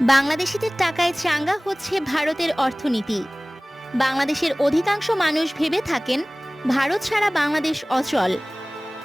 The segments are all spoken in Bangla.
বাংলাদেশিদের টাকায় চাঙ্গা হচ্ছে ভারতের অর্থনীতি। বাংলাদেশের অধিকাংশ মানুষ ভেবে থাকেন, ভারত ছাড়া বাংলাদেশ অচল।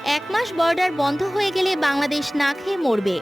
এক মাস বর্ডার বন্ধ হয়ে গেলে বাংলাদেশ না খেয়ে মরবে।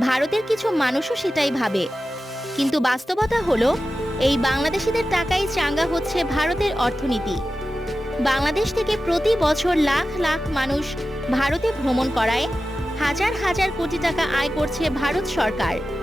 ভারতের কিছু মানুষও সেটাই ভাবে। কিন্তু বাস্তবতা হলো, এই বাংলাদেশিদের টাকায় চাঙ্গা হচ্ছে ভারতের অর্থনীতি। বাংলাদেশ থেকে প্রতি বছর লাখ লাখ মানুষ ভারতে ভ্রমণ করায়, হাজার হাজার কোটি টাকা আয় করছে ভারত সরকার।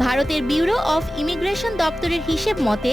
ভারতের ব্যুরো অফ ইমিগ্রেশন দপ্তরের হিসেব মতে,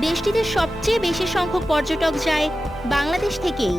দেশটিতে সবচেয়ে বেশি সংখ্যক পর্যটক যায় বাংলাদেশ থেকেই।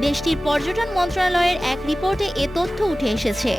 দেশটির পর্যটন মন্ত্রণালয়ের এক রিপোর্টে এ তথ্য উঠে এসেছে।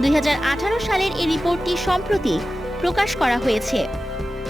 দুই হাজার আঠারো সালের এই রিপোর্টটি সম্প্রতি প্রকাশ করা হয়েছে।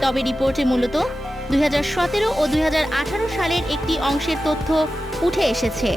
তবে রিপোর্টে মূলত দুই হাজার সতেরো ও দুই হাজার আঠারো সালের একটি অংশের তথ্য উঠে এসেছে।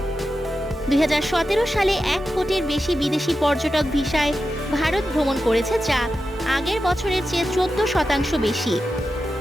দুই হাজার সতেরো সালে এক কোটির বেশি বিদেশি পর্যটক ভিসায় ভারত ভ্রমণ করেছে যা আগের বছরের চেয়ে চোদ্দ শতাংশ বেশি।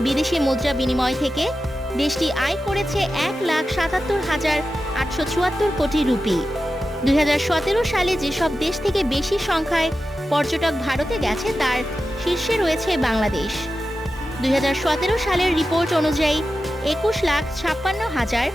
বিদেশি মুদ্রা বিনিময় থেকে দেশটি আয় করেছে এক লাখ সাতাত্তর হাজার আটশো চুয়াত্তর কোটি রুপি। দুই হাজার সতেরো সালে যেসব দেশ থেকে বেশি সংখ্যায় পর্যটক ভারতে গেছে, তার শীর্ষে রয়েছে বাংলাদেশ। দুই হাজার সতেরো সালের রিপোর্ট অনুযায়ী একুশ লাখ ছাপ্পান্ন হাজার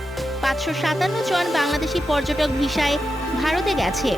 পাঁচশো সাতান্ন জন বাংলাদেশি পর্যটক ভিসায় ভারতে গেছে।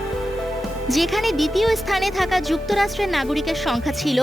যেখানে দ্বিতীয় স্থানে থাকা যুক্তরাষ্ট্রের নাগরিকের সংখ্যা ছিল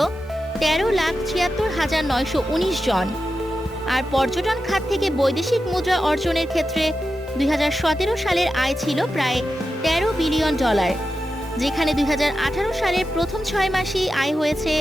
তেরো লাখ ছিয়াত্তর হাজার নয়শো উনিশ জন। আর পর্যটন খাত থেকে বৈদেশিক মুদ্রা অর্জনের ক্ষেত্রে দুই হাজার সতেরো সালের আয় ছিল প্রায় তেরো বিলিয়ন ডলার, যেখানে দুই হাজার আঠারো সালের প্রথম ছয় মাসেই আয় হয়েছে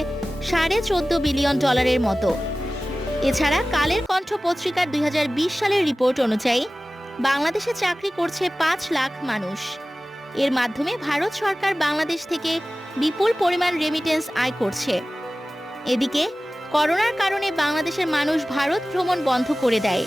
সাড়ে চোদ্দ বিলিয়ন ডলারের মতো। এছাড়া কালের কণ্ঠ পত্রিকার দুই হাজার বিশ সালের রিপোর্ট অনুযায়ী বাংলাদেশে চাকরি করছে পাঁচ লাখ মানুষ। এর মাধ্যমে ভারত সরকার বাংলাদেশ থেকে বিপুল পরিমাণ রেমিটেন্স আয় করছে। এদিকে, করোনার কারণে বাংলাদেশের মানুষ ভারত ভ্রমণ বন্ধ করে দেয়।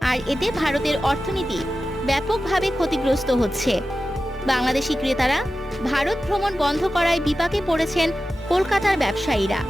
আর এতে ভারতের অর্থনীতি ব্যাপকভাবে ক্ষতিগ্রস্ত হচ্ছে। বাংলাদেশি ক্রেতারা ভারত ভ্রমণ বন্ধ করায় বিপাকে পড়েছেন কলকাতার ব্যবসায়ীরা।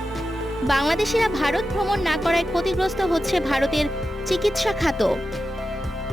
বাংলাদেশিরা ভারত ভ্রমণ না করায় ক্ষতিগ্রস্ত হচ্ছে ভারতের চিকিৎসা খাত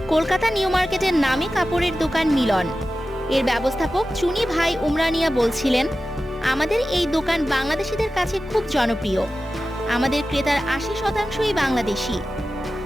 কলকাতা নিউ মার্কেটের নামী কাপড়ের দোকান মিলন। এর ব্যবস্থাপক চুনি ভাই উমরানিয়া বলছিলেন, আমাদের এই দোকান বাংলাদেশিদের কাছে খুব জনপ্রিয়। আমাদের ক্রেতার আশি শতাংশই বাংলাদেশি।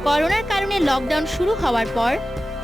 করোনার কারণে লকডাউন শুরু হওয়ার পর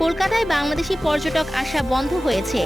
কলকাতায় বাংলাদেশি পর্যটক আসা বন্ধ হয়েছে।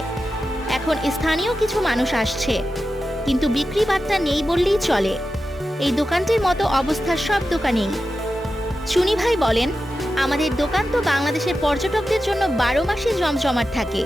এখন স্থানীয় কিছু মানুষ আসছে। কিন্তু বিক্রি বার্তা নেই বললেই চলে। এই দোকানটির মতো অবস্থা সব দোকানেই। চুনি ভাই বলেন, আমাদের দোকান তো বাংলাদেশের পর্যটকদের জন্য বারো মাসে জমজমাট থাকে।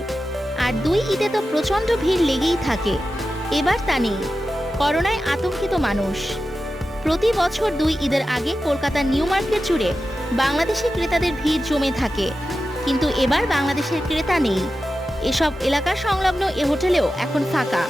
আর দুই ঈদে তো প্রচণ্ড ভিড় লেগেই থাকে। এবার তা নেই। করোনায় আতঙ্কিত মানুষ। প্রতি বছর দুই ঈদের আগে কলকাতার নিউ মার্কেট জুড়ে বাংলাদেশি ক্রেতাদের ভিড় জমে থাকে। কিন্তু এবার বাংলাদেশের ক্রেতা নেই। এসব এলাকা সংলগ্ন এ হোটেলেও এখন ফাঁকা।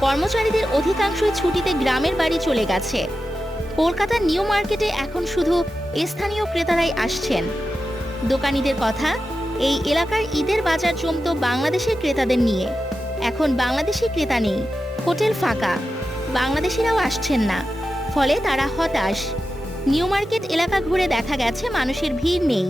কর্মচারীদের অধিকাংশই ছুটিতে গ্রামের বাড়ি চলে গেছে। কলকাতার নিউ মার্কেটে এখন শুধু স্থানীয় ক্রেতারাই আসছেন। দোকানীদের কথা এই এলাকার ঈদের বাজার জমত বাংলাদেশের ক্রেতাদের নিয়ে। এখন বাংলাদেশি ক্রেতা নেই, হোটেল ফাঁকা। বাংলাদেশিরাও আসছেন না, ফলে তারা হতাশ। নিউ মার্কেট এলাকা ঘুরে দেখা গেছে মানুষের ভিড় নেই,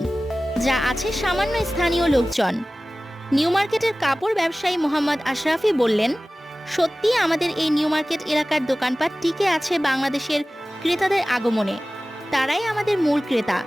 যা আছে সামান্য স্থানীয় লোকজন। নিউ মার্কেটের কাপড় ব্যবসায়ী মোহাম্মদ আশরাফি বললেন সত্যি আমাদের এই নিউ মার্কেট এলাকার দোকানপাট টিকে আছে বাংলাদেশের ক্রেতাদের আগমনে। তারাই আমাদের মূল ক্রেতা।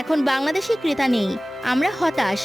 এখন বাংলাদেশি ক্রেতা নেই আমরা হতাশ।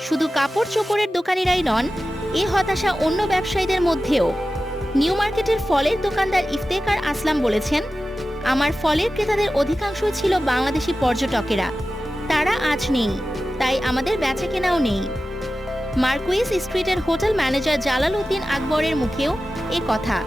শুধু কাপড় চোপড়ের দোকানিরাই নন, এ হতাশা অন্য ব্যবসায়ীদের মধ্যেও। নিউ মার্কেটের ফলের দোকানদার ইফতেকার আসলাম বলেছেন, আমার ফলের ক্রেতাদের অধিকাংশই ছিল বাংলাদেশি পর্যটকেরা। তারা আজ নেই, তাই আমাদের বেচা কেনাও নেই। মার্কুইস স্ট্রিটের হোটেল ম্যানেজার জালাল উদ্দিন আকবরের মুখেও এ কথা।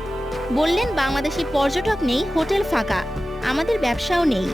বললেন, বাংলাদেশি পর্যটক নেই, হোটেল ফাঁকা। আমাদের ব্যবসাও নেই।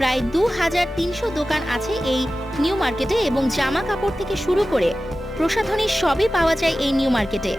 প্রায় দু হাজার তিনশো দোকান আছে এই নিউ মার্কেটে এবং জামা কাপড় থেকে শুরু করে প্রসাধনী সবই পাওয়া যায় এই নিউ মার্কেটে।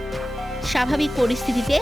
স্বাভাবিক পরিস্থিতিতে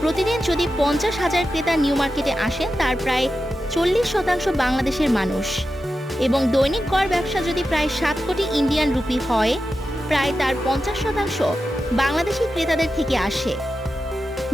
প্রতিদিন যদি পঞ্চাশ হাজার ক্রেতা নিউ মার্কেটে আসেন, তার প্রায় চল্লিশ শতাংশ বাংলাদেশের মানুষ। এবং দৈনিক গড় ব্যবসা যদি প্রায় সাত কোটি ইন্ডিয়ান রুপি হয়, প্রায় তার পঞ্চাশ শতাংশ বাংলাদেশি ক্রেতাদের থেকে আসে।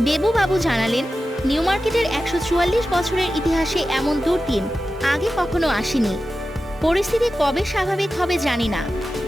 দেবু বাবু জানালেন নিউ মার্কেটের একশো চুয়াল্লিশ বছরের ইতিহাসে এমন দুর্দিন আগে কখনো আসেনি। পরিস্থিতি কবে স্বাভাবিক হবে জানি না।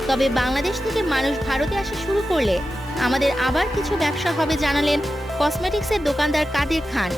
তবে বাংলাদেশ থেকে মানুষ ভারতে আসা শুরু করলে আমাদের আবার কিছু ব্যবসা হবে জানালেন কসমেটিক্সের দোকানদার কাদের খান।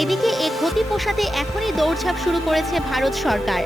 এদিকে এ ক্ষতি পোষাতে এখনই দৌড়ঝাঁপ শুরু করেছে ভারত সরকার।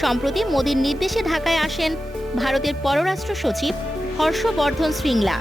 সম্প্রতি মোদীর নির্দেশে ঢাকায় আসেন ভারতের পররাষ্ট্র সচিব হর্ষবর্ধন শ্রিংলা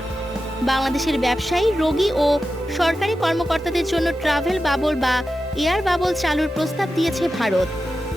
বাংলাদেশের ব্যবসায়ী, রোগী ও সরকারি কর্মকর্তাদের জন্য ট্রাভেল বাবল বা এয়ার বাবল চালুর প্রস্তাব দিয়েছে ভারত।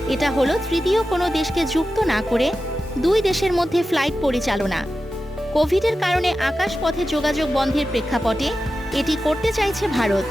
এটা হলো তৃতীয় কোনো দেশকে যুক্ত না করে দুই দেশের মধ্যে ফ্লাইট পরিচালনা। কোভিডের কারণে আকাশপথে যোগাযোগ বন্ধের প্রেক্ষাপটে এটি করতে চাইছে ভারত।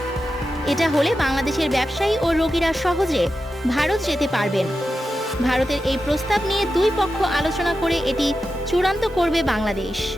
এটা হলে বাংলাদেশের ব্যবসায়ী ও রোগীরা সহজে ভারত যেতে পারবেন। ভারতের এই প্রস্তাব নিয়ে দুই পক্ষ আলোচনা করে এটি চূড়ান্ত করবে বাংলাদেশ।